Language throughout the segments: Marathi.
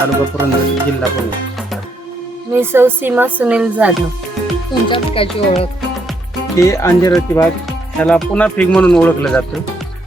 तालुका पुरंदर जिल्हा पुणे मी सौ सीमा सुनील जाधव. तुमच्या पिकाची ओळख. हे अंजिराची बाग ह्याला पुन्हा पीक म्हणून ओळखलं जातं.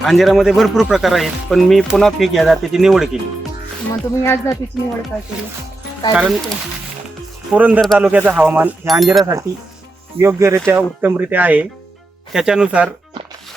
अंजिरामध्ये भरपूर प्रकार आहेत पण मी पुन्हा पीक या जातीची निवड केली. मग तुम्ही याच जातीची निवड का केली? काय कारण? पुरंदर तालुक्याचं हवामान हे अंजिरासाठी योग्यरित्या उत्तमरित्या आहे. त्याच्यानुसार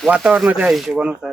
वातावरणाच्या हिशोबानुसार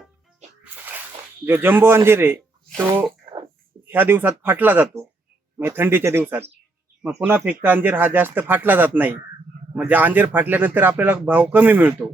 जो जम्बो अंजीर आहे तो ह्या दिवसात फाटला जातो. म्हणजे थंडीच्या दिवसात. मग पुन्हा फिक्का अंजीर हा जास्त फाटला जात नाही. म्हणजे अंजीर फाटल्यानंतर आपल्याला भाव कमी मिळतो.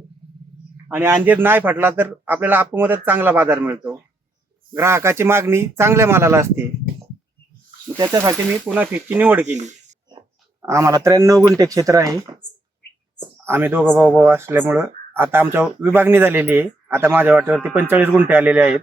आणि अंजीर नाही फाटला तर आपल्याला आपुमधत चांगला बाजार मिळतो. ग्राहकाची मागणी चांगल्या मालाला असते. त्याच्यासाठी मी पुन्हा फेकची निवड केली. आम्हाला त्र्याण्णव गुंठे क्षेत्र आहे. आम्ही दोघं भाऊ भाऊ असल्यामुळं आता आमच्या विभागणी झालेली आहे. आता माझ्या वाटेवरती पंचेचाळीस गुंठे आलेले आहेत.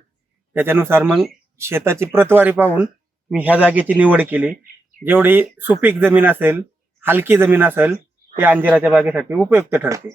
त्याच्यानुसार मग शेताची प्रतवारी पाहून मी ह्या जागेची निवड केली. जेवढी सुपीक जमीन असेल हलकी जमीन असेल ती अंजिराच्या बागेसाठी उपयुक्त ठरते.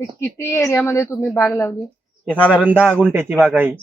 हे किती एरियामध्ये तुम्ही बाग लावली? हे साधारण दहा गुंठ्याची बाग आहे.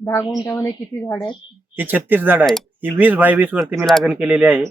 दहा गुंठ्यामध्ये किती झाड आहेत? ही छत्तीस झाड आहेत. ही वीस बाय वीस वरती मी लागण केलेली आहे.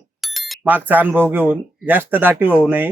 मागचा अनुभव घेऊन जास्त दाटी होऊ नये.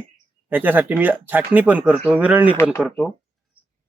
त्याच्यासाठी मी छाटणी पण करतो विरळणी पण करतो.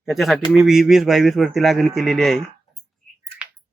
त्याच्यासाठी मी वीस बाय वीस वरती लागण केलेली आहे.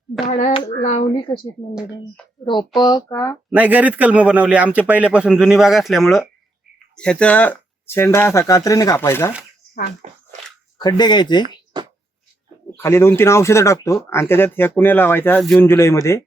झाडं लावली कशी म्हणजे? रोप का? नाही घरीच कलम बनवली. आमच्या पहिल्यापासून जुनी बाग असल्यामुळं ह्याचा शेंडा असा कात्रीने कापायचा. खड्डे घ्यायचे. खाली दोन तीन औषधं टाकतो आणि त्याच्यात ह्या कुण्या लावायच्या जून जुलैमध्ये.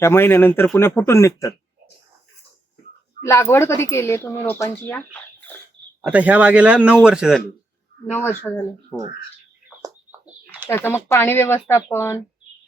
त्या महिन्यानंतर पुण्या फुटून निघतात. लागवड कधी केली आहे तुम्ही रोपांची या? आता ह्या बागेला नऊ वर्ष झाली. नऊ वर्ष झाले. हो. त्याचं मग पाणी व्यवस्थापन?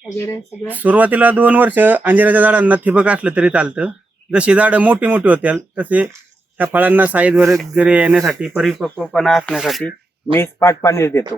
वगैरे सगळं? सुरुवातीला दोन वर्ष अंजिराच्या झाडांना ठिबक असलं तरी चालतं. जशी झाडं मोठी मोठी होतील तसे त्या फळांना साईज वगैरे येण्यासाठी परिपक्वपणा असण्यासाठी मी पाट पाणी देतो.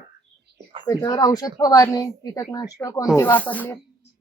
त्याच्यावर औषध फवारणी कीटकनाशक कोणते हो. वापरले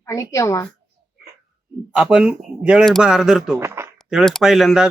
आणि केव्हा? आपण ज्यावेळेस बहार धरतो त्यावेळेस पहिल्यांदा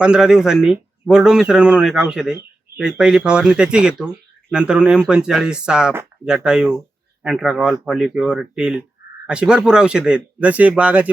पंधरा दिवसांनी बोर्डो मिश्रण म्हणून एक औषध आहे. ते पहिली फवारणी त्याची घेतो. नंतर एम पंचेचाळीस साप जटायू अँट्राकॉल फॉलिक्युअर टील अशी भरपूर औषधं आहेत. जशी बागाची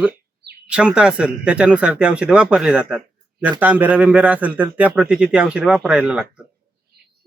क्षमता असेल त्याच्यानुसार ते औषधं वापरले जातात. जर तांबेरा बिंबेरा असेल तर त्या प्रतीची ती औषधं वापरायला लागतात.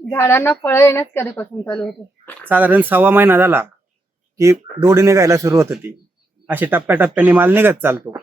झाडांना फळं येण्यास कधीपासून चालू होते? साधारण सव्वा महिना झाला की दोडी निघायला सुरुवात होती अशी टप्प्याटप्प्याने माल निघत चालतो.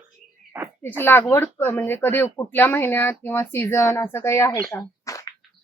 त्याची लागवड क- म्हणजे कधी कुठल्या महिन्यात किंवा सीझन असं काही आहे का?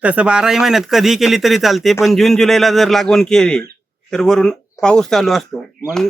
तसं बाराही महिन्यात कधी केली तरी चालते पण जून जुलैला जर लागवण केली तर वरून पाऊस चालू असतो. मग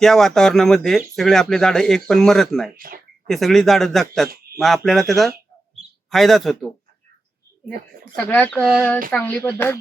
त्या वातावरणामध्ये सगळे आपले झाडं एक पण मरत नाही. ते सगळी झाडं जगतात. मग आपल्याला त्याचा फायदाच होतो. सगळ्यात चांगली पद्धत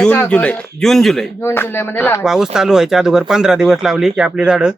जून जुलै. जून जुलै. जून जुलै मध्ये पाऊस चालू व्हायच्या अगोदर पंधरा दिवस लावली की आपली झाडं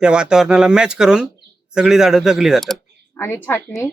त्या वातावरणाला मॅच करून सगळी झाडं जगली जातात. आणि छाटणी?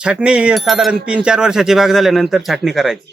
छाटणी ही साधारण तीन चार वर्षाची बाग झाल्यानंतर छाटणी करायची.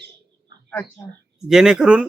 अच्छा. जेणेकरून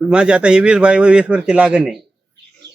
माझी आता ही वीस बाय वीस वरची लागण आहे.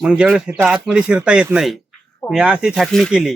मग ज्यावेळेस इथं आतमध्ये शिरता येत नाही मी अशी छाटणी केली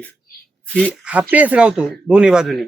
की हा पेच गावतो दोन्ही बाजूनी.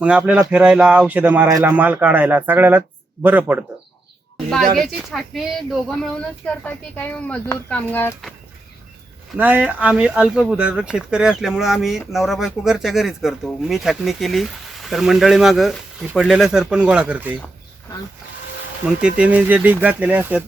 मग आपल्याला फिरायला औषधं मारायला माल काढायला सगळ्यालाच बरं पडतं. बागेची छाटणी दोघं मिळूनच करता की काही मजूर कामगार? नाही आम्ही अल्पभूधारक शेतकरी असल्यामुळं आम्ही नवरा बायको घरच्या घरीच करतो. मी छाटणी केली तर मंडळी मागं ही पडलेलं सरपण गोळा करते. हा. मग ते त्याने जे डीग घातलेले असतात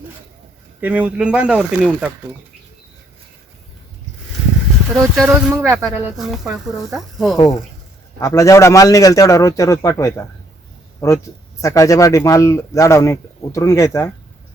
ते मी उचलून बांधावरती नेऊन टाकतो. रोजच्या रोज मग व्यापाऱ्याला तुम्ही फळ पुरवता? हो. आपला जेवढा माल निघेल तेवढा रोजच्या रोज पाठवायचा. रोज सकाळच्या पाठी माल झाडावणे उतरून घ्यायचा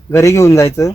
घरी घेऊन जायचं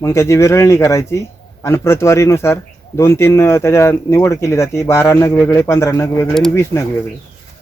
मग त्याची विरळणी करायची आणि प्रतवारीनुसार दोन तीन त्याच्या निवड केली जाते. बारा नग वेगळे पंधरा नग वेगळे आणि वीस नग वेगळे.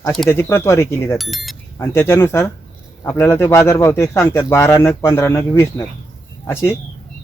अशी त्याची प्रतवारी केली जाते. आणि त्याच्यानुसार आपल्याला ते बाजारभाव ते सांगतात बारा नग पंधरा नग वीस नग अशी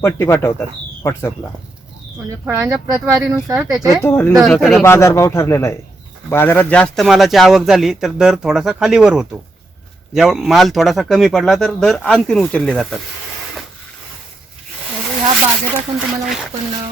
पट्टी पाठवतात व्हॉट्सअपला म्हणजे फळांच्या प्रतवारीनुसार त्याचे प्रतवारीनुसार दर त्याचा बाजारभाव ठरलेला आहे. बाजारात जास्त मालाची आवक झाली तर दर थोडासा खालीवर होतो. जेव्हा माल थोडासा कमी पडला तर दर आणखीन उचलले जातात. म्हणजे ह्या बागेपासून तुम्हाला उत्पन्न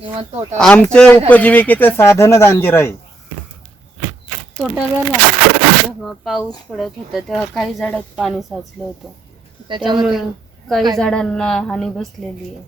किंवा तोटा आमचे? उपजीविकेचे साधनच अंजीर आहे. तोटा झाला जेव्हा पाऊस पडत होता तेव्हा काही झाडात पाणी साचलं होतं. त्याच्यावर त्यामुळे काही काय? झाडांना हानी बसलेली आहे.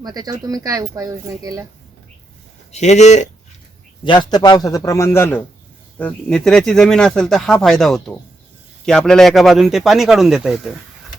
मग त्याच्यावर तुम्ही काय उपाययोजना केल्या? हे जे जास्त पावसाचं प्रमाण झालं तर निचऱ्याची जमीन असेल तर हा फायदा होतो की आपल्याला एका बाजूने ते पाणी काढून देता येतं.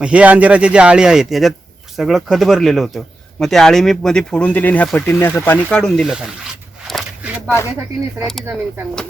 मग हे अंजिराचे जे आळी आहेत याच्यात सगळं खत भरलेलं होतं. मग ते आळी मी मध्ये फोडून दिली आणि ह्या पट्टीने असं पाणी काढून दिलं खाली. म्हणजे बागेसाठी निसर्गाची जमीन चांगली.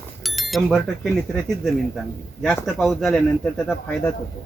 शंभर टक्के निचऱ्याचीच जमीन चांगली. जास्त पाऊस झाल्यानंतर त्याचा फायदाच होतो.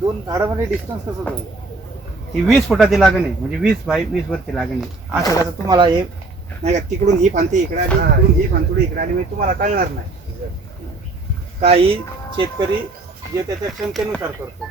दोन झाडामध्ये डिस्टन्स कसं होईल ही वीस फुटाची लागण आहे. म्हणजे वीस बाय वीस वरची लागण आहे. असं कसं तुम्हाला हे नाही का तिकडून ही फांती इकडे आली तिकडून ही फांतुडी इकडे आली म्हणजे तुम्हाला कळणार नाही. काही शेतकरी जे त्याच्या क्षमतेनुसार करतो.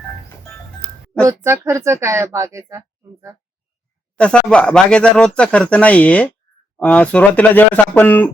रोजचा खर्च काय आहे बागेचा तुमचा? तसा बा- बागेचा रोजचा खर्च नाहीये. सुरुवातीला ज्यावेळेस आपण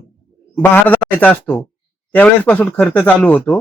बाहेर जायचा असतो त्यावेळेस पासून खर्च चालू होतो.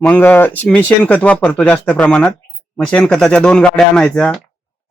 मग मी शेणखत वापरतो जास्त प्रमाणात. मग शेणखताच्या दोन गाड्या आणायच्या.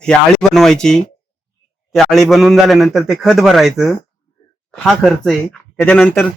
ही आळी बनवायची. त्या आळी बनवून झाल्यानंतर ते खत भरायचं. हा खर्च आहे. त्याच्यानंतर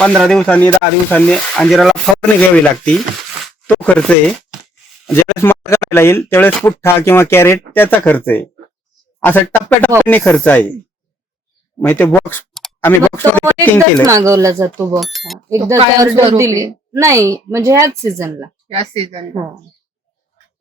पंधरा दिवसांनी दहा दिवसांनी अंजिराला फवारणी घ्यावी लागती. तो खर्च आहे. ज्यावेळेस मला करायला येईल त्यावेळेस पुठ्ठा किंवा कॅरेट त्याचा खर्च आहे. असा टप्प्याटप्प्याने खर्च आहे. मग ते बॉक्स आम्ही बॉक्स पॅकिंग एकदाच केलं. मागवला जातो बॉक्स एकदा कायम ऑर्डर स्वरूपी? दिली? नाही म्हणजे ह्याच सीझनला या सीझन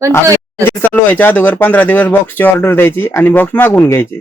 पण तो आपली अंजीर चालू व्हायच्या अगोदर पंधरा दिवस बॉक्सची ऑर्डर द्यायची आणि बॉक्स मागवून घ्यायचे.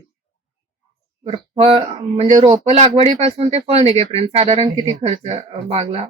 फळ म्हणजे रोप लागवडीपासून ते फळ निघेपर्यंत साधारण किती खर्च अं, बागला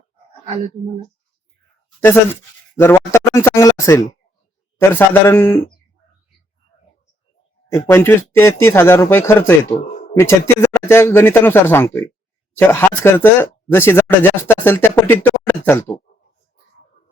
आलं तुम्हाला? तसं जर वातावरण चांगलं असेल तर साधारण एक पंचवीस ते तीस हजार रुपये खर्च येतो. मी छत्तीस झाडाच्या गणितानुसार सांगतोय. हाच खर्च जशी झाडं जास्त असेल त्या पटीत तो वाढत चालतो.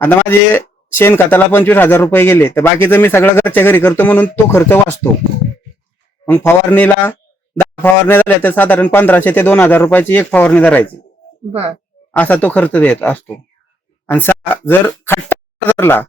आता माझे शेणखताला पंचवीस हजार रुपये गेले तर बाकीचं मी सगळं घरच्या घरी करतो म्हणून तो खर्च वाचतो. मग फवारणीला दहा फवारणी झाल्या तर साधारण पंधराशे ते दोन हजार रुपयाची एक फवारणी धरायची. असा तो खर्च देत असतो. आणि जर खट्टा धरला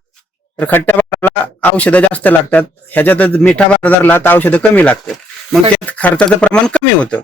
तर खट्ट्या भाराला औषधं जास्त लागतात. ह्याच्यातच मिठा भार धरला तर औषधं कमी लागतात. मग त्यात खर्चाचं प्रमाण कमी होतं.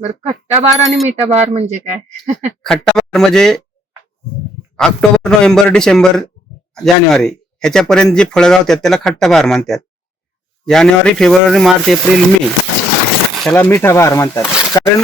बर खट्टा बार आणि मिठा बार म्हणजे काय? खट्टा भार म्हणजे ऑक्टोबर नोव्हेंबर डिसेंबर जानेवारी ह्याच्यापर्यंत जी फळं गावतात त्याला खट्टा बहार म्हणतात. जानेवारी फेब्रुवारी मार्च एप्रिल मे त्याला मिठा बहार म्हणतात. कारण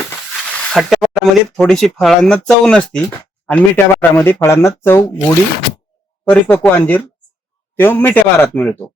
खट्ट्या बहारामध्ये थोडीशी फळांना चव नसती आणि मिठ्या बहारामध्ये फळांना चव गोडी परिपक्व अंजीर तो मिठ्या बहारात मिळतो.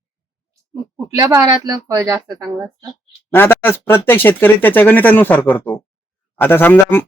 मग कुठल्या बहारातलं फळ जास्त चांगलं असतं? आता प्रत्येक शेतकरी त्याच्या गणितानुसार करतो. आता समजा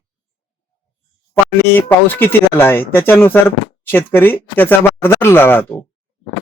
पाणी पाऊस किती झाला आहे त्याच्यानुसार शेतकरी त्याचा भार धरला राहतो.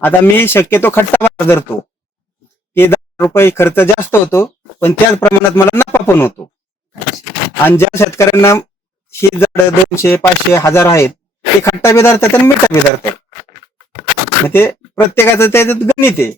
आता मी शक्यतो खट्टा भार धरतो. की दहा रुपये खर्च जास्त होतो पण त्याच प्रमाणात मला नफा पण होतो. आणि ज्या शेतकऱ्यांना ही झाड दोनशे पाचशे हजार आहेत ते खट्टा बी धरतात आणि मिठा बी धरतात. मग ते प्रत्येकाचं त्याच्यात गणित आहे.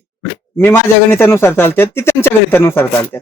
मी माझ्या गणितानुसार चालतात ती त्यांच्या गणितानुसार चालतात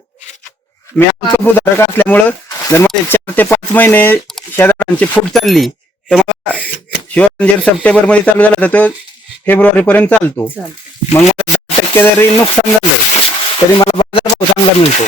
मी आमचं उदाहरक असल्यामुळं जर माझे चार ते पाच महिने त्या झाडांची फूट चालली तर मला शिवरंजीर सप्टेंबरमध्ये चालू झाला तर तो फेब्रुवारी पर्यंत चालतो. मग मला दहा टक्के जरी नुकसान झालं तरी मला बाजारभाव चांगला मिळतो.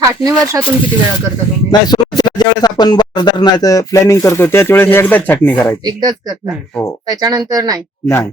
छाटणी वर्षातून किती वेळा करता तुम्ही? नाही सुरुवातीला ज्यावेळेस आपण बाजारनाचं प्लॅनिंग करतो त्याच वेळेस एकदाच छाटणी करायची. एकदाच करता. हो. त्याच्यानंतर नाही? नाही.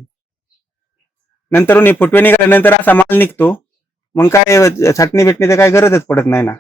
नंतर उन्ही फुटवे निघाल्यानंतर असा माल निघतो मग काय छाटणी भेटण्याची काय गरजच पडत नाही ना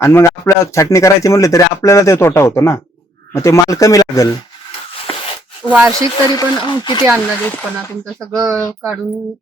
आणि मग आपलं छाटणी करायची म्हणलं तरी आपल्याला ते तोटा होतो ना मग ते माल कमी लागल वार्षिक तरी पण किती अंदाजे उत्पन्न तुमचं सगळं काढून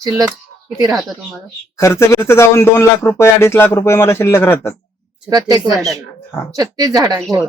शिल्लक किती राहतं तुम्हाला खर्च बिर्च जाऊन दोन लाख रुपये अडीच लाख रुपये मला शिल्लक राहतात प्रत्येक छत्तीस. हा. छत्तीस झाडांचे हो.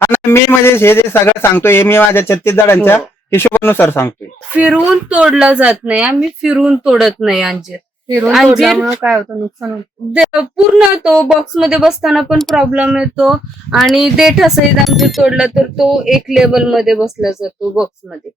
आणि मी म्हणजे हे जे सगळं सांगतोय हे मी माझ्या छत्तीस झाडांच्या हो. हिशोबानुसार सांगतोय. फिरून तोडला जात नाही आम्ही फिरून तोडत नाही अंजीर. फिरून अंजीर- तोडल्यामुळं काय होतं? नुकसान होतं. दे- पूर्ण तो बॉक्समध्ये बसताना पण प्रॉब्लेम येतो आणि देठा सहित अंजीर तोडला तर तो एक लेवलमध्ये बसला जातो बॉक्समध्ये.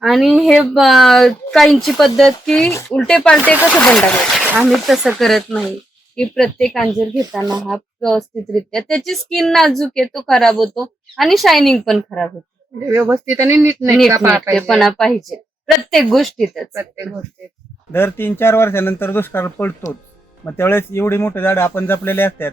आणि हे ब- काहींची पद्धत की उलटे पालटे कसं पण टाकायचं आम्ही तसं करत नाही. की प्रत्येक अंजीर घेताना हा व्यवस्थितरित्या त्याची स्किन नाजूक आहे तो खराब होतो आणि शायनिंग पण खराब होतो. म्हणजे व्यवस्थित आणि नीट नीटनेटकेपणा पाहिजे. प्रत्येक गोष्टीतच. प्रत्येक गोष्टीत. दर तीन चार वर्षानंतर दुष्काळ पडतोच. मग त्यावेळेस एवढी मोठी झाडं आपण जपलेले असतात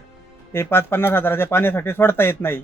ते पाच पन्नास हजाराच्या पाण्यासाठी सोडता येत नाही.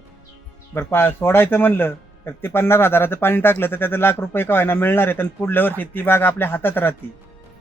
बरं पा सोडायचं म्हणलं तर ते पन्नास हजाराचं पाणी टाकलं तर त्याचं लाख रुपये का व्हायना मिळणार आहेत आणि पुढल्या वर्षी ती बाग आपल्या हातात राहते.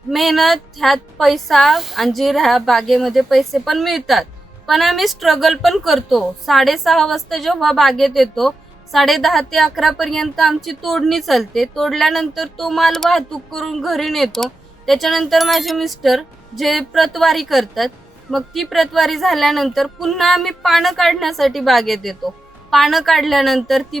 मेहनत ह्यात पैसा अंजीर ह्या बागेमध्ये पैसे पण मिळतात. पण आम्ही स्ट्रगल पण करतो. साडेसहा वाजता जेव्हा बागेत येतो साडे दहा ते अकरा पर्यंत आमची तोडणी चालते. तोडल्यानंतर तो माल वाहतूक करून घरी नेतो. त्याच्यानंतर माझे मिस्टर जे प्रतवारी करतात मग ती प्रतवारी झाल्यानंतर पुन्हा आम्ही पानं काढण्यासाठी बागेत येतो. पानं काढल्यानंतर ती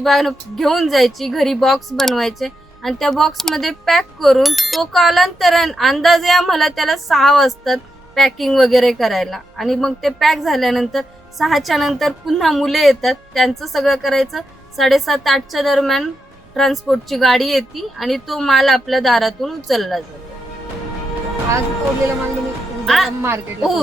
बाग घेऊन जायची घरी बॉक्स बनवायचे आणि त्या बॉक्समध्ये पॅक करून तो कालांतरान अंदाजे आम्हाला त्याला सहा वाजतात पॅकिंग वगैरे करायला. आणि मग ते पॅक झाल्यानंतर सहाच्या नंतर पुन्हा मुले येतात त्यांचं सगळं करायचं. साडेसात आठच्या दरम्यान ट्रान्सपोर्टची गाडी येते आणि तो माल आपल्या दारातून उचलला जातो. आज तोडलेला माल तुम्ही उद्या मार्केटला हो.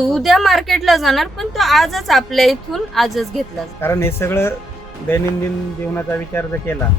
उद्या मार्केटला जाणार पण तो आजच आपल्या इथून आजच घेतला जातो. कारण हे सगळं दैनंदिन जीवनाचा विचार जर केला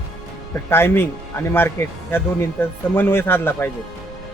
तर टायमिंग आणि मार्केट या दोन्हींचा समन्वय साधला पाहिजे.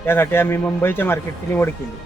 त्यासाठी आम्ही मुंबईच्या मार्केटची निवड केली.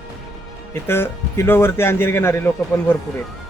तिथं किलोवरती अंजीर घेणारे लोक पण भरपूर आहेत.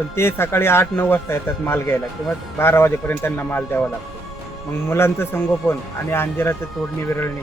पण ते सकाळी आठ नऊ वाजता येतात माल घ्यायला किंवा बारा वाजेपर्यंत त्यांना माल द्यावा लागतो. मग मुलांचं संगोपन आणि अंजिराचं तोडणी विरळणी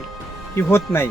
ही होत नाही.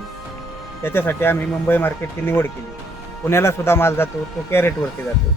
त्याच्यासाठी आम्ही मुंबई मार्केटची निवड केली. पुण्याला सुद्धा माल जातो तो कॅरेटवरती जातो.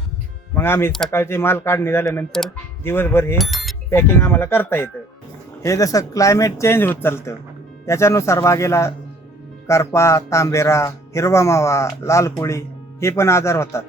मग आम्ही सकाळचे माल काढणी झाल्यानंतर दिवसभर हे पॅकिंग आम्हाला करता येतं. हे जसं क्लायमेट चेंज होत चालतं त्याच्यानुसार बागेला करपा तांबेरा हिरवा मावा लाल कोळी हे पण आजार होतात.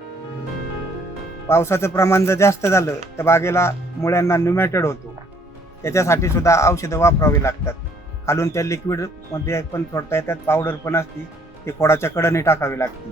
पावसाचं प्रमाण जर जास्त झालं तर बागेला मुळ्यांना न्युमॅटेड होतो. त्याच्यासाठी सुद्धा औषधं वापरावी लागतात. खालून त्या लिक्विडमध्ये पण सोडता येतात पावडर पण असती ती खोडाच्या कडने टाकावी लागते.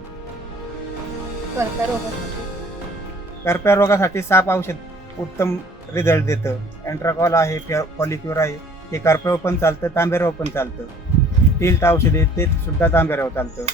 करप्या रोगासाठी साप औषध उत्तम रिझल्ट देतं. अँट्राकॉल आहे पॉलिक्युर आहे ते करप्यावर पण चालतं तांब्यावर पण चालतं. टिल्ट औषध आहे ते सुद्धा तांब्यावर चालतं.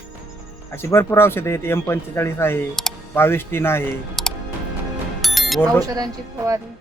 अशी भरपूर औषधं आहेत एम पंचेचाळीस आहे बावीस टीन आहे बोर्डो औषधांची फवारणी.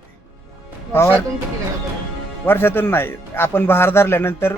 फवार- वर्षातून किती वेळा करता? वर्षातून नाही. आपण बहार धरल्यानंतर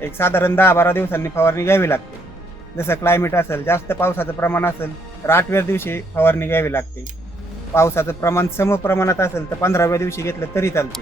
एक साधारण दहा बारा दिवसांनी फवारणी घ्यावी लागते. जसं क्लायमेट असेल जास्त पावसाचं प्रमाण असेल तर आठव्या दिवशी फवारणी घ्यावी लागते. पावसाचं प्रमाण सम प्रमाणात असेल तर पंधराव्या दिवशी घेतलं तरी चालते.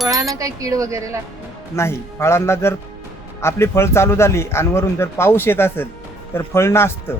फळांना काही कीड वगैरे लागते? नाही. फळांना जर आपली फळ चालू झाली आणि वरून जर पाऊस येत असेल तर फळ नासतं.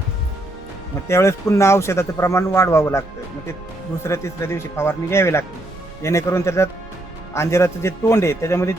मग त्यावेळेस पुन्हा औषधाचं प्रमाण वाढवावं लागतं. मग ते दुसऱ्या तिसऱ्या दिवशी फवारणी घ्यावी लागते. जेणेकरून त्याच्यात अंजिराचं जे तोंड आहे त्याच्यामध्ये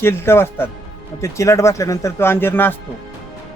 चिलटं बसतात. मग ते चिलट बसल्यानंतर तो अंजीर नासतो.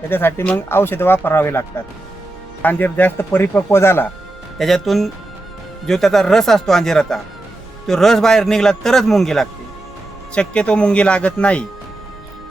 त्याच्यासाठी मग औषधं वापरावे लागतात. अंजीर जास्त परिपक्व झाला त्याच्यातून जो त्याचा रस असतो अंजिराचा तो रस बाहेर निघाला तरच मुंगी लागते. शक्यतो मुंगी लागत नाही.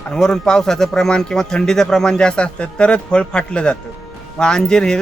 आणि वरून पावसाचं प्रमाण किंवा थंडीचं प्रमाण जास्त असतं तरच फळ फाटलं जातं. मग अंजीर हे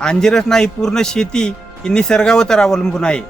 अंजीरच नाही पूर्ण शेती ही निसर्गावर तर अवलंबून आहे.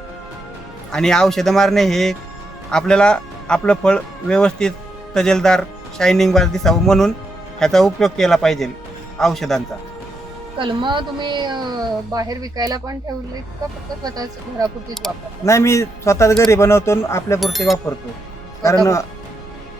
आणि औषधं मारणे हे आपल्याला आपलं फळ व्यवस्थित तजेलदार शायनिंग बार दिसावं म्हणून ह्याचा उपयोग केला पाहिजे औषधांचा. कलम तुम्ही अं, बाहेर विकायला पण ठेवले का फक्त स्वतःच घरापुरतीच वापर नाही मी स्वतःच घरी बनवतो आणि आपल्यापुरते वापरतो. कारण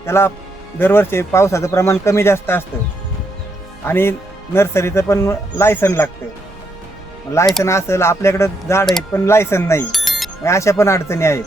त्याला दरवर्षी पावसाचं प्रमाण कमी जास्त असतं. आणि नर्सरीचं पण लायसन लागतं. लायसन असेल आपल्याकडं झाड आहे पण लायसन नाही. मग अशा पण अडचणी आहेत.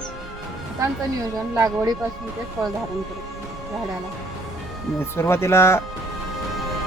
नियोजन लागवडीपासून ते फळ धारण करत झाडाला. सुरुवातीला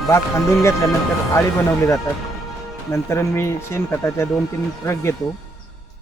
बाग खांदून घेतल्यानंतर आळी बनवली जातात. नंतर मी शेणखताच्या दोन तीन ट्रक घेतो.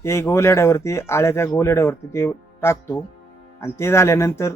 ते गोलेड्यावरती आळ्याच्या गोलेड्यावरती ते टाकतो. आणि ते झाल्यानंतर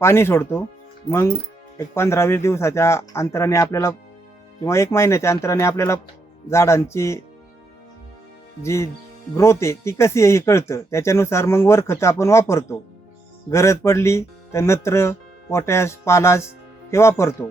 पाणी सोडतो. मग एक पंधरा वीस दिवसाच्या अंतराने आपल्याला किंवा एक महिन्याच्या अंतराने आपल्याला झाडांची जी ग्रोथ आहे ती कशी आहे हे कळतं. त्याच्यानुसार मग वर खतं आपण वापरतो. गरज पडली तर नत्र पोटॅश पालाश हे वापरतो.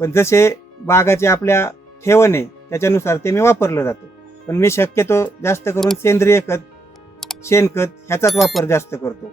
पण जसे बागाचे आपल्या ठेवण आहे त्याच्यानुसार ते मी वापरलं जातं. पण मी शक्यतो जास्त करून सेंद्रिय खत शेणखत ह्याचाच वापर जास्त करतो.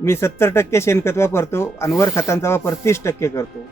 मी सत्तर टक्के शेणखत वापरतो आणि वर खतांचा वापर तीस टक्के करतो.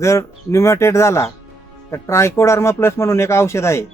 जर न्युमॅटेड झाला तर ट्रायकोडार्मा प्लस म्हणून एक औषध आहे.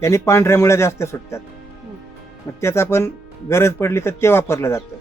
त्यांनी पांढऱ्या मुळ्या जास्त सुटतात. मग त्याचा पण गरज पडली तर ते वापरलं जातं.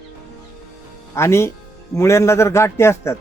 आणि मुळ्यांना जर गाठी असतात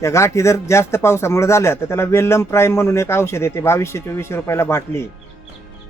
त्या गाठी जर जास्त पावसामुळे झाल्या तर त्याला वेल्लम प्राईम म्हणून एक औषध येते बावीसशे चोवीसशे रुपयाला बाटली.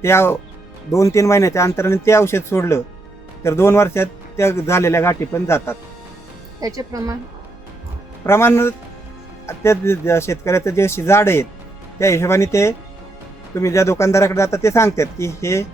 त्या दोन तीन महिन्याच्या अंतराने ते औषध सोडलं तर दोन वर्षात त्या झालेल्या गाठी पण जातात. त्याचे प्रमाण? प्रमाण त्या शेतकऱ्याचं जे झाड आहेत त्या हिशोबाने ते तुम्ही ज्या दुकानदाराकडे जाता ते सांगतात की हे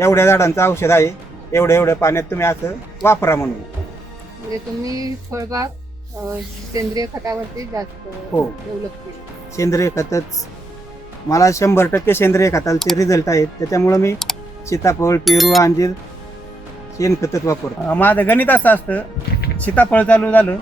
एवढ्या झाडांचं औषध आहे एवढ्या एवढ्या पाण्यात तुम्ही असं वापरा म्हणून. म्हणजे तुम्ही फळबाग अं, सेंद्रिय खतावरती जास्त हो. डेव्हलप केली. सेंद्रिय खतच. मला शंभर टक्के सेंद्रिय खताचे रिझल्ट आहेत. त्याच्यामुळं मी सीताफळ पेरू अंजीर शेणखतच वापरतो. अं, माझं गणित असं असतं सीताफळ चालू झालं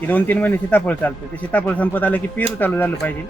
की दोन तीन महिने सीताफळ चालतं. ते सीताफळ संपत आलं की पेरू चालू झालं पाहिजे.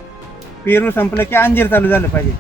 पेरू संपलं की अंजीर चालू झालं पाहिजे.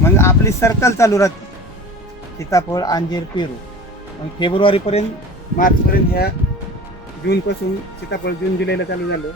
मग आपली सर्कल चालू राहते. सीताफळ अंजीर पेरू. मग फेब्रुवारीपर्यंत मार्चपर्यंत ह्या जूनपासून सीताफळ जून जुलैला चालू झालं.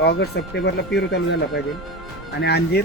ऑगस्ट सप्टेंबरला पेरू चालू झाला पाहिजे. आणि अंजीर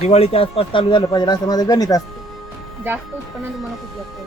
दिवाळीच्या आसपास चालू झालं पाहिजे असं माझं गणित असतं. जास्त उत्पन्न तुम्हाला कुठलं असतं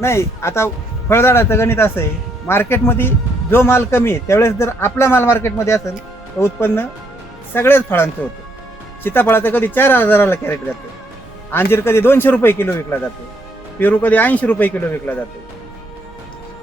नाही आता फळझाडाचं गणित असं आहे. मार्केटमध्ये जो माल कमी आहे त्यावेळेस जर आपला माल मार्केटमध्ये असेल तर उत्पन्न सगळ्याच फळांचं होतं. सीताफळाचं कधी चार हजाराला कॅरेट जातं. अंजीर कधी दोनशे रुपये किलो विकला जातो. पेरू कधी ऐंशी रुपये किलो विकला जातो.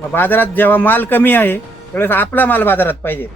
मग बाजारात जेव्हा माल कमी आहे त्यावेळेस आपला माल बाजारात पाहिजे.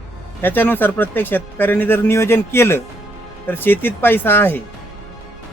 त्याच्यानुसार प्रत्येक शेतकऱ्यांनी जर नियोजन केलं तर शेतीत पैसा आहे.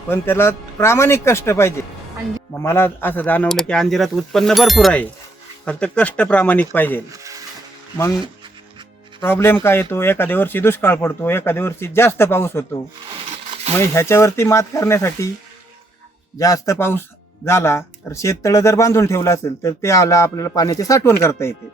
पण त्याला प्रामाणिक कष्ट पाहिजे. मग मला असं जाणवलं की अंजिरात उत्पन्न भरपूर आहे. फक्त कष्ट प्रामाणिक पाहिजे. मग प्रॉब्लेम काय येतो? एखाद्या वर्षी दुष्काळ पडतो एखाद्या वर्षी जास्त पाऊस होतो. मग ह्याच्यावरती मात करण्यासाठी जास्त पाऊस झाला तर शेततळं जर बांधून ठेवलं असेल तर ते आला आपल्याला पाण्याची साठवण करता येते.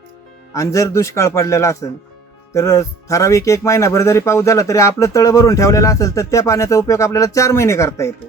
आणि जर दुष्काळ पडलेला असेल तर ठराविक एक महिनाभर जरी पाऊस झाला तरी आपलं तळं भरून ठेवलेलं असेल तर त्या पाण्याचा उपयोग आपल्याला चार महिने करता येतो.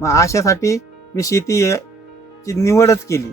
मग अशासाठी मी शेती ची निवडच केली.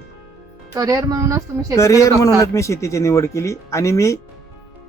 करिअर म्हणूनच तुम्ही करिअर. म्हणूनच मी शेतीची निवड केली आणि मी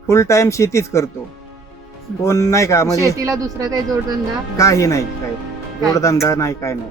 फुल टाइम शेतीच करतो. कोण नाही का म्हणजे शेतीला दुसरं काही जोडधंदा? काही नाही काय? जोडधंदा नाही काय नाही.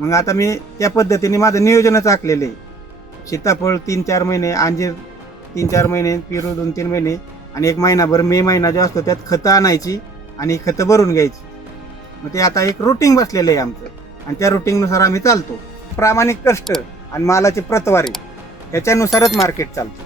मग आता मी त्या पद्धतीने माझं नियोजनच आखलेलं आहे. सीताफळ तीन चार महिने अंजीर तीन चार महिने पेरू दोन तीन महिने आणि एक महिनाभर मे महिना जो असतो त्यात खतं आणायची आणि खतं भरून घ्यायची. मग ते आता एक रुटीन बसलेलं आहे आमचं. आणि त्या रुटीननुसार आम्ही चालतो. प्रामाणिक कष्ट आणि मालाची प्रतवारी. ह्याच्यानुसारच मार्केट चालतं.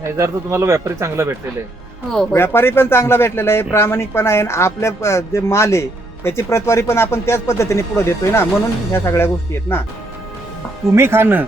नाही जर तर तुम्हाला व्यापारी चांगला भेटलेला आहे. हो हो. व्यापारी पण चांगला भेटलेला आहे प्रामाणिकपणा आहे आणि आपल्या जे माल आहे त्याची प्रतवारी पण आपण त्याच पद्धतीने पुढे देतोय ना म्हणून ह्या सगळ्या गोष्टी आहेत ना. तुम्ही खाणं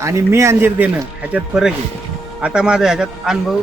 आणि मी अंजीर देणं ह्याच्यात फरक आहे. आता माझा ह्याच्यात अनुभव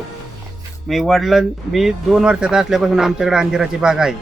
मी वडिलां मी दोन वर्षाचा असल्यापासून आमच्याकडे अंजिराची बाग आहे.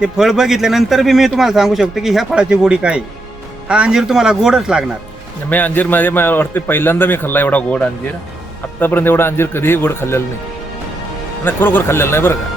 ते फळ बघितल्यानंतर बी मी तुम्हाला सांगू शकतो की ह्या फळाची गोडी काय आहे. हा अंजीर तुम्हाला गोडच लागणार. मी अंजीर माझ्या मला वाटते पहिल्यांदा मी खाल्ला एवढा गोड अंजीर. आतापर्यंत एवढा अंजीर कधीही गोड खाल्लेला नाही. नाही खरोखर खाल्लेला नाही बरं का?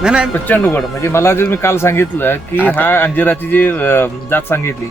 नाही नाही. प्रचंड गोड. म्हणजे मला जे मी काल सांगितलं की हा अंजिराची जी अं, जात सांगितली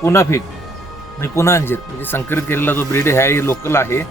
पुन्हा फीक म्हणजे पुन्हा अंजीर. म्हणजे संकरित केलेला जो ब्रीड आहे हे लोकल आहे.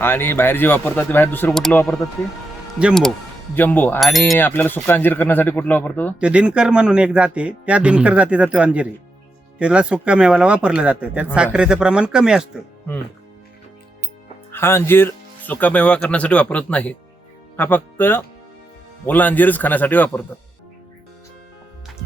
आणि बाहेर जे वापरतात ते बाहेर दुसरं कुठलं वापरतात ते? जम्बो. जम्बो. आणि आपल्याला सुका अंजीर करण्यासाठी कुठलं वापरतो? ते दिनकर म्हणून एक जाते त्या दिनकर जातीचा तो अंजीर आहे. त्याला सुक्का मेवाला वापरलं जातं. त्यात. साखरेचं प्रमाण कमी असतं. हम्म. हा अंजीर सुका मेवा करण्यासाठी वापरत नाही. हा फक्त ओला अंजीरच खाण्यासाठी वापरतात.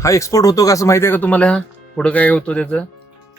हा एक्सपोर्ट होतो का असं माहिती आहे का तुम्हाला? हा पुढे काय होतो त्याचं?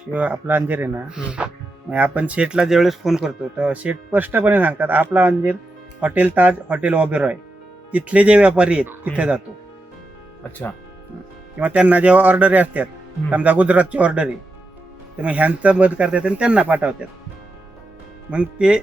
किंवा आपला अंजीर आहे ना. म्हणजे आपण शेटला ज्यावेळेस फोन करतो तर शेट स्पष्टपणे सांगतात आपला अंजीर हॉटेल ताज हॉटेल ऑबेरॉय तिथले जे व्यापारी आहेत तिथे. जातो. अच्छा. किंवा त्यांना जेव्हा ऑर्डर असतात. समजा गुजरातची ऑर्डर आहे तर मग ह्यांचं बंद करतात आणि त्यांना पाठवतात. मग ते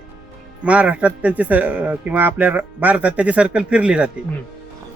महाराष्ट्रात त्यांची स- किंवा आपल्या र- भारतात त्याची सर्कल फिरली जाते. हम्म.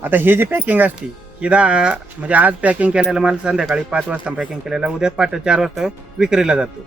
आता ही जी पॅकिंग असते ही दहा म्हणजे आज पॅकिंग केलेला माल संध्याकाळी पाच वाजता पॅकिंग केलेला उद्या पाठ चार वाजता विक्रीला जातो.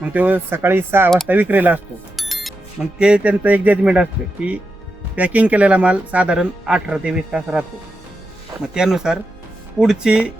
मग तो सकाळी सहा वाजता विक्रीला असतो. मग ते त्यांचं एक जजमेंट असतं की पॅकिंग केलेला माल साधारण अठरा ते वीस तास राहतो. मग त्यानुसार पुढची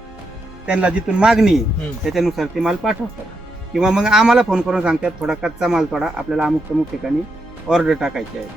त्यांना जिथून मागणी आहे, हम्म. त्याच्यानुसार ते माल पाठवतात. किंवा मग आम्हाला फोन करून सांगतात थोडा कच्चा माल थोडा आपल्याला अमुक तमुक ठिकाणी ऑर्डर टाकायची आहे.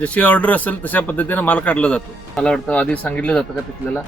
जशी ऑर्डर असेल तशा पद्धतीने माल काढला जातो. मला वाटतं आधी सांगितलं जातं का तिथल्याला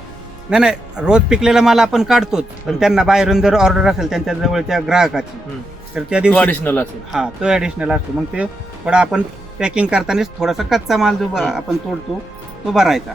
नाही नाही. रोज पिकलेला माल आपण काढतोच. पण हम्म. त्यांना बाहेरून जर ऑर्डर असेल त्यांच्या जवळच्या ग्राहकाची हम्म. तर त्या तो दिवशी ऍडिशनल असेल हा तो ऍडिशनल असतो. मग ते थोडा आपण पॅकिंग करतानाच थोडासा कच्चा माल जो ब- हम्म. आपण तोडतो तो भरायचा.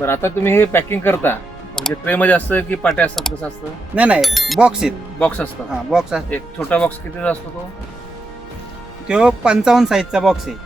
बरं आता तुम्ही हे पॅकिंग करता. म्हणजे ट्रे मध्ये असतं की पाट्या असतात कसं असतं? नाही नाही. बॉक्स आहेत. बॉक्स असतं हा बॉक्स एक छोटा बॉक्स कितीचा असतो तो? तो पंचावन्न साईजचा बॉक्स आहे.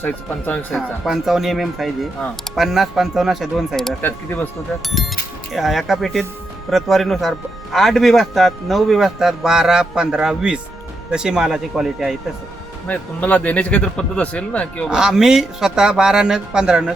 साईज पंचावन्न साईजचा पंचावन्न एम एम साईज आहे. हा. पन्नास पंचावन्न अशा दोन साईज त्यात किती बसतो त्यात एका पेटीत प्रतवारीनुसार आठ बी बसतात नऊ बी बसतात बारा पंधरा वीस. जशी मालाची क्वालिटी आहे तसं. नाही तुम्हाला देण्याची काहीतरी पद्धत असेल ना की बाबा- आम्ही स्वतः बारा नग पंधरा नग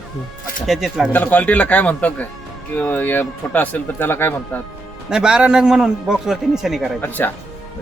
अच्छा. त्याचेच त्याला लागतात क्वालिटीला काय म्हणतात काय? किंवा या छोटा असेल तर त्याला काय म्हणतात? नाही बारा नग म्हणून बॉक्स वरती निशाणी करायची. अच्छा.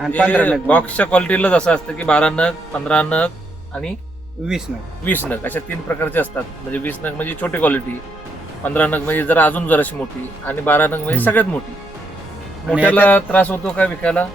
आणि पंधरा नग बॉक्सच्या क्वालिटीला जसं असतं की बारा नग पंधरा नग आणि वीस नग. वीस नग. अशा तीन प्रकारचे असतात. म्हणजे वीस नग म्हणजे छोटी क्वालिटी पंधरा नग म्हणजे जरा अजून जराशी मोठी आणि बारा नग म्हणजे सगळ्यात मोठी. मोठ्याला त्रास होतो काय विकायला?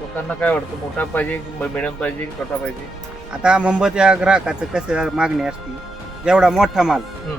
लोकांना काय वाटतं? मोठा पाहिजे मिडियम पाहिजे की छोटा पाहिजे? आता मुंबईच्या ग्राहकाचं कसं मागणी असते. जेवढा मोठा माल हम्म.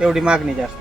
तेवढी मागणी जास्त.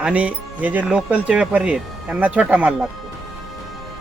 आणि हे जे लोकलचे व्यापारी आहेत त्यांना छोटा माल लागतो.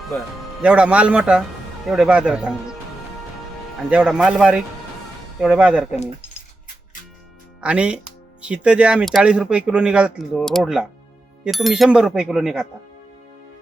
बर. जेवढा माल मोठा तेवढे बाजार चांगले. आणि जेवढा माल बारीक तेवढे बाजार कमी. आणि शीत जे आम्ही चाळीस रुपये किलो निघालो रोडला ते तुम्ही शंभर रुपये किलो निघाता.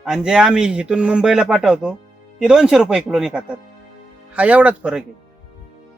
आणि जे आम्ही इथून मुंबईला पाठवतो ते दोनशे रुपये किलो निघातात. हा एवढाच फरक आहे.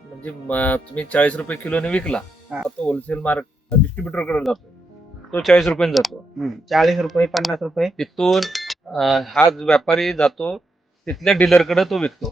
म्हणजे म- तुम्ही चाळीस रुपये किलोने विकला हा. तो होलसेल मार्क डिस्ट्रीब्युटरकडे जातो. तो चाळीस रुपयाने जातो. चाळीस रुपये पन्नास रुपये. तिथून हा व्यापारी जातो तिथल्या डीलरकडे तो विकतो.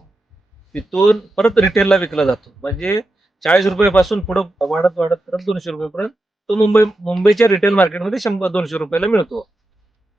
तिथून परत रिटेलला विकला जातो. म्हणजे चाळीस रुपयापासून पुढे वाढत वाढत परत दोनशे रुपयेपर्यंत तो मुंबई मुंबईच्या रिटेल मार्केटमध्ये शंभर दोनशे रुपयाला मिळतो.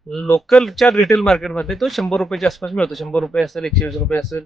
लोकलच्या रिटेल मार्केटमध्ये तो शंभर रुपयाच्या आसपास मिळतो. शंभर रुपये असेल एकशे वीस रुपये असेल.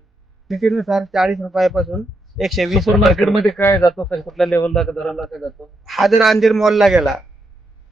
विक्रीनुसार चाळीस रुपयापासून एकशे वीस मार्केटमध्ये काय जातो कुठल्या लेवलला दराला काय जातो? हा जर अंजीर मॉलला गेला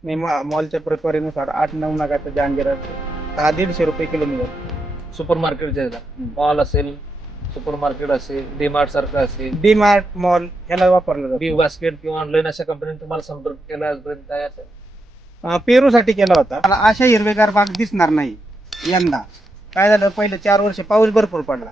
मी मॉलच्या प्रतवारीनुसार आठ नऊ नगाचा अंजीर असतो. तर हा दीडशे रुपये किलो मिळेल सुपर मार्केटच्या हम्म. मॉल असेल सुपर मार्केट असेल डीमार्ट सारखं असेल डी मार्ट मॉल ह्याला वापरलं बी बास्केट किंवा ऑनलाईन अशा कंपनीने तुम्हाला संपर्क केला आजपर्यंत काय असेल? जातं पेरूसाठी केला होता. मला अशा हिरवेगार बाग दिसणार नाही यंदा. काय झालं पहिले चार वर्ष पाऊस भरपूर पडला.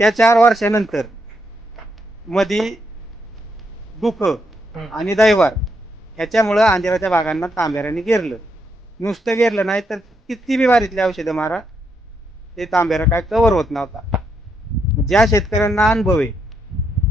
त्या चार वर्षानंतरमध्ये दुःख आणि दैवार ह्याच्यामुळं अंजिराच्या बागांना तांब्याऱ्याने गेरलं नुसतं गेरलं नाही तर किती बी बारीतले औषधं मारा. ते तांब्यारा काय कवर होत नव्हता. ज्या शेतकऱ्यांना अनुभव आहे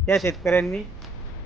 त्या शेतकऱ्यांनी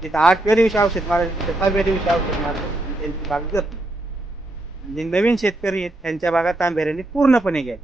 तिथं आठव्या दिवशी औषध मारायचं तिथं सहाव्या दिवशी औषध मारलं त्यांची बाग जपली. जे नवीन शेतकरी आहेत त्यांच्या बागा तांब्याऱ्यांनी पूर्णपणे घ्या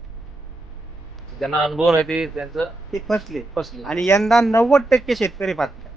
ज्यांना अनुभव नाही ते त्यांचं ते फसले. फसले. आणि यंदा नव्वद टक्के शेतकरी पात्र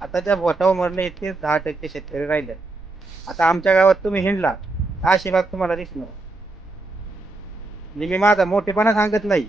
आता त्या बोटावर मरले ते दहा टक्के शेतकरी राहिले. आता आमच्या गावात तुम्ही हिंडला अशी बाग तुम्हाला दिसणार. म्हणजे मी माझा मोठेपणा सांगत नाही.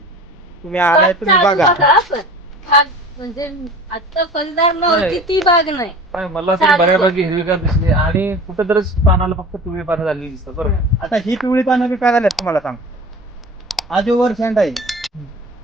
तुम्ही आलाय तुम्ही बघा. म्हणजे आता फलदार नव्हती नाही. ती बाग नाही. काय मला तरी. बऱ्यापैकी हिरवीगार दिसली. आणि कुठेतरी पानाला फक्त पिवळी पानं झालेली दिसतात बरं का? आता ही पिवळी पानं बी काय झाल्यात तुम्हाला सांग? आजोवर शेंड आहे.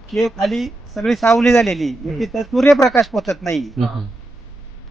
की खाली सगळी सावली झालेली. हम्म. तिथं सूर्यप्रकाश पोचत नाही.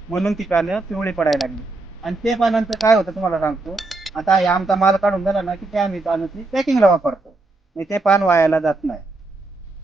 म्हणून ती पानं पिवळी पडायला लागली. आणि ते पानांचं काय होतं तुम्हाला सांगतो. आता हे आमचा माल काढून झाला ना की ते आम्ही पानं ती पॅकिंगला वापरतो. आणि ते पान वायाला जात नाही.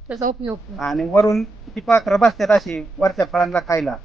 त्याचा उपयोग. आणि वरून ती पाखरं बसतात अशी वरच्या फळांना खायला.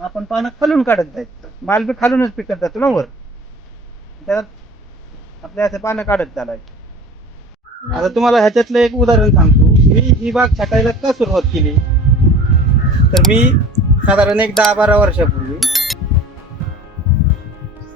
आपण पानं खालून काढत जायचं. माल बी खालूनच पिकत जातो ना वर. त्यात आपल्या असं पानं काढत चालायचं. आता तुम्हाला ह्याच्यातलं एक उदाहरण सांगतो. मी ही बाग छाटायला का सुरुवात केली? तर मी साधारण एक दहा बारा वर्षापूर्वी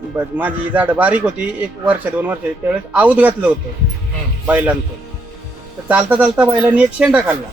ब- माझी झाडं बारीक होती. एक वर्ष दोन वर्ष त्यावेळेस आऊत घातलं होतं बैलांचं. तर चालता चालता बैलांनी एक शेंडा खाल्ला.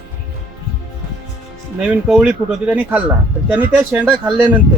नवीन कवळी फुट होती त्यांनी खाल्ला. तर त्यांनी त्या शेंडा खाल्ल्यानंतर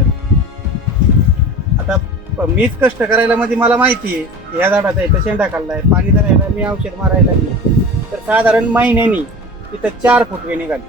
आता प- मीच कष्ट करायला मध्ये मला माहिती आहे की ह्या झाडाचा इथं शेंडा खाल्लाय पाणी धरायला मी औषध मारायला मी तर साधारण महिन्यानी तिथं चार फुटवे निघाले.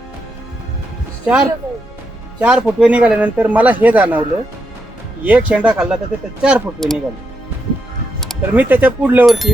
चार चार फुटवे निघाल्यानंतर मला हे जाणवलं एक शेंडा खाल्ला तर तिथं चार फुटवे निघाले. तर मी त्याच्या पुढल्या वर्षी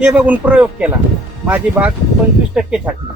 ते बघून प्रयोग केला. माझी बाग पंचवीस टक्के छाटली.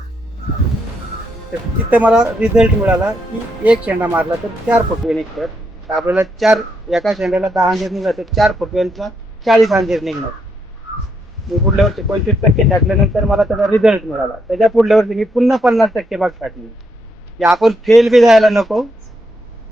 तर तिथं मला रिझल्ट मिळाला की एक शेंडा मारला तर चार फुटवे निघतात. तर आपल्याला चार एका शेंड्याला दहा अंजीर निघाला तर चार फुटव्यांचा चाळीस अंजीर निघणार. मी पुढल्या वर्षी पंचवीस टक्के टाकल्यानंतर मला त्याचा रिझल्ट मिळाला. त्याच्या पुढल्या वर्षी मी पुन्हा पन्नास टक्के बाग टाकली की आपण फेल बी जायला नको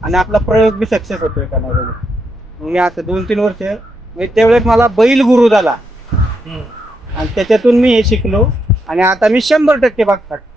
आणि आपला प्रयोग बी सक्सेस होतोय का नाही मी आता दोन तीन वर्ष म्हणजे त्यावेळेस मला बैल गुरु झाला. आणि त्याच्यातून मी हे शिकलो. आणि आता मी शंभर टक्के बाग टाकतो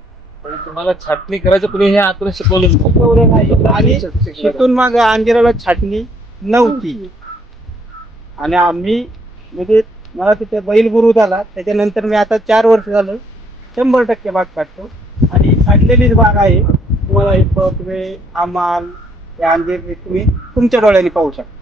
पण तुम्हाला छाटणी करायचं कुणी हे आतून शिकवलं. आणि तिथून मग अंजिराला छाटणी नव्हती. आणि आम्ही म्हणजे मला तिथे बैल गुरु झाला. त्याच्यानंतर मी आता चार वर्ष झालं शंभर टक्के बाग काढतो. आणि काढलेलीच बाग आहे. तुम्हाला हे तुम्ही आमाल हे अंजीर तुम्ही तुमच्या डोळ्यांनी पाहू शकता.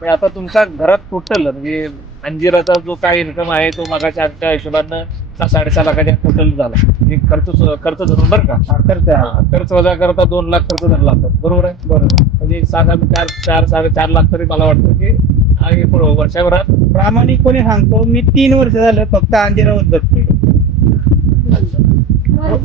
म्हणजे आता तुमचा घरात टोटल म्हणजे अंजिराचा जो काय इन्कम आहे तो मगाच्या आजच्या हिशोबानं सहा साडेसहा लाखाच्या टोटल झाला. म्हणजे खर्च खर्च धरून बरं का? हा, खर्च वजा करता दोन लाख खर्च धरला लागतात बरोबर आहे? बरोबर. म्हणजे सहा चार चार साडेचार लाख तरी मला वाटतं की आहे पुढं वर्षभरात. प्रामाणिकपणे सांगतो मी तीन वर्ष झालं फक्त अंजिरावर जगतोय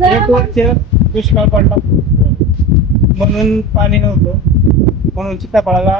एक वर्ष दुष्काळ पडला. म्हणून पाणी नव्हतं. म्हणून सीताफळाला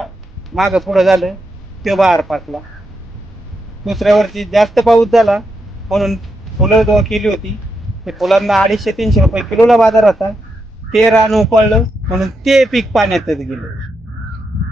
माग पुढं झालं ते बाहेर पाठला दुसऱ्या वर्षी जास्त पाऊस झाला म्हणून फुलं जेव्हा केली होती. ते फुलांना अडीचशे तीनशे रुपये किलोला बाजार होता. ते रान उकळलं म्हणून ते पीक पाण्यातच गेलं.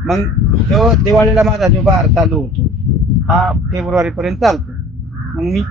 मग तेव्हा दिवाळीला माझा जो बाहेर चालू होतो हा फेब्रुवारी पर्यंत चालतो. मग मी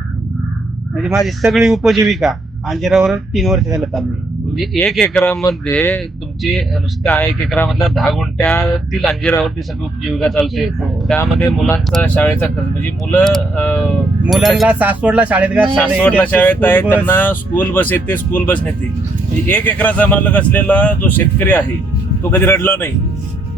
म्हणजे माझी सगळी उपजीविका अंजिरावर तीन वर्ष झालं चालू आहे. म्हणजे एक एकरामध्ये तुमची नुसत्या एक एकरामधल्या दहा गुंठ्यातील अंजिरावरती सगळी उपजीविका चालते. त्यामध्ये मुलांचा शाळेचा खर्च म्हणजे मुलं मुलांना सासवडला शाळेत सासवडला शाळेत आहे स्कूल बस. त्यांना स्कूल बस येते स्कूल बस नेते. म्हणजे एक एकराचा मालक असलेला जो शेतकरी आहे तो कधी रडला नाही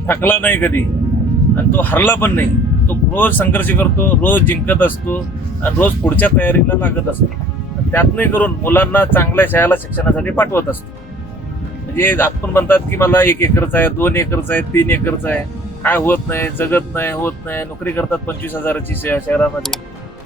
थकला नाही कधी आणि तो हरला पण नाही. तो रोज संघर्ष करतो रोज जिंकत असतो आणि रोज पुढच्या तयारीला लागत असतो. त्यातनंही करून मुलांना चांगल्या शाळेला शिक्षणासाठी पाठवत असतो. म्हणजे आपण म्हणतात की मला एक एकरचा आहे दोन एकरचा आहे तीन एकरचा आहे. काय होत नाही जगत नाही होत नाही. नोकरी करतात पंचवीस हजाराची शहरामध्ये.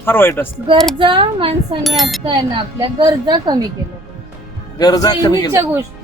फार वाईट असतं. गरजा माणसाने आता आहे ना आपल्या गरजा कमी केल्या गरजा कमी केल्या. गोष्टी.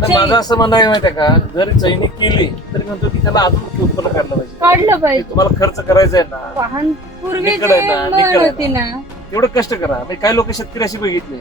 माझं असं म्हणणं आहे माहितीये का? जरी चैनी केली तरी म्हणतो की त्याला अजून किती उत्पन्न काढलं पाहिजे. काढलं पाहिजे. तुम्हाला खर्च करायचा आहे ना. वाहन पूर्वी निकड आहे ना, निकड आहे होती ना. एवढं कष्ट करा. म्हणजे काही लोक शेतकरी अशी बघितले.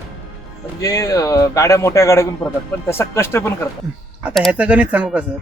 म्हणजे अं, गाड्या मोठ्या गाड्या घेऊन फिरतात पण तसा कष्ट पण करतात. आता ह्याचं गणित सांगू का सर?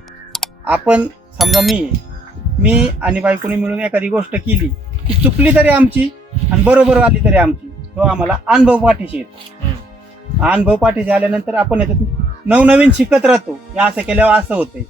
आपण समजा मी आहे. मी आणि बायकोनी मिळून एखादी गोष्ट केली ती चुकली तरी आमची आणि बरोबर आली तरी आमची. तो आम्हाला अनुभव पाठीशी येतो. अनुभव पाठीशी आल्यानंतर आपण याच्यातून नवनवीन शिकत राहतो. हे असं केल्यावर असं होतंय.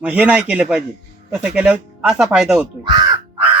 मग हे नाही केलं पाहिजे. तसं केल्यावर असा फायदा होतोय.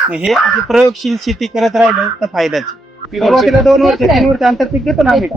मग हे प्रयोगशील शेती करत राहिलं तर फायदाची. तीन सुरुवातीला दोन वर्ष. तीन वर्ष अंतर पीक घेतो ना आम्ही.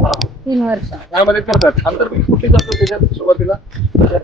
तीन वर्ष. यामध्ये करतात आंतरपीक कुठली करतो त्याच्यात सुरुवातीला?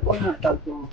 कोण चालतो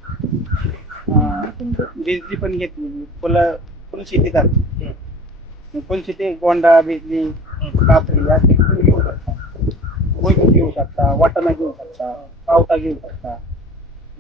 बिजली पण घेतली फुल फुल शेती चालते फुल शेती गोंडा बिजली कापरी तुम्ही घेऊ शकता. कोयती घेऊ शकता वाटाणा घेऊ शकता पावटा घेऊ शकता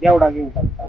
देवडा घेऊ शकता.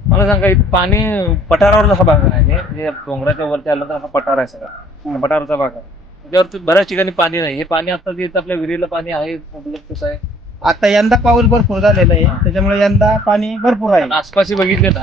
मला सांगा इथं पाणी पठारावरचा हा भाग आहे म्हणजे डोंगराच्या वरती आलं तर हा पठार आहे सगळा. हम्म. पठाराचा भाग आहे. त्याच्यावरती बऱ्याच ठिकाणी पाणी नाही. हे पाणी आता इथं आपल्या विहिरीला पाणी आहे उपलब्ध कसं आहे आता यंदा पाऊस भरपूर झालेला आहे. त्याच्यामुळे यंदा पाणी भरपूर आहे. आणि आसपासही बघितले ना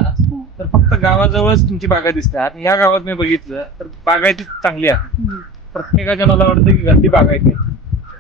तर फक्त गावाजवळच तुमची बागा दिसते. आणि या गावात मी बघितलं तर बागायती चांगली आहे. प्रत्येकाच्या मला वाटतं की घरटी बागायती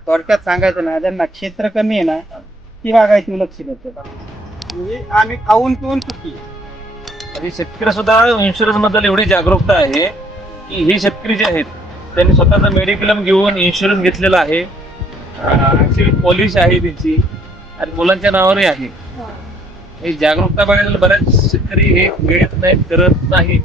थोडक्यात सांगायचं ना ज्यांना क्षेत्र कमी आहे ना ती बागायती लक्ष देतात म्हणजे आम्ही खाऊन पिऊन चुकी आणि शेतकरी सुद्धा इन्शुरन्सबद्दल एवढी जागरूकता आहे की हे शेतकरी जे आहेत त्यांनी स्वतःचा मेडिक्लेम घेऊन इन्शुरन्स घेतलेला आहे. पॉलिश आहे त्यांची आणि मुलांच्या नावावरही आहे. ही जागरूकता बघायला बऱ्याच शेतकरी हे घेत नाहीत करत नाही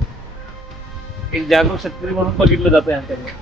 एक जागरूक शेतकरी म्हणून बघितलं जातं यांच्याकडे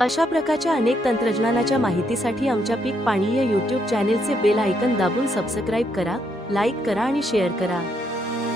अशा प्रकारच्या अनेक तंत्रज्ञानाच्या माहितीसाठी आमच्या पीक पाणी या यूट्यूब चॅनेलचे बेल आयकन दाबून सबस्क्राईब करा लाईक करा आणि शेअर करा.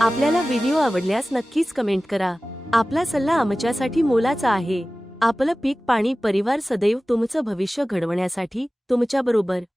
आपल्याला व्हिडिओ आवडल्यास नक्कीच कमेंट करा. आपला सल्ला आमच्यासाठी मोलाचा आहे. आपलं पीक पाणी परिवार सदैव तुमचं भविष्य घडवण्यासाठी तुमच्याबरोबर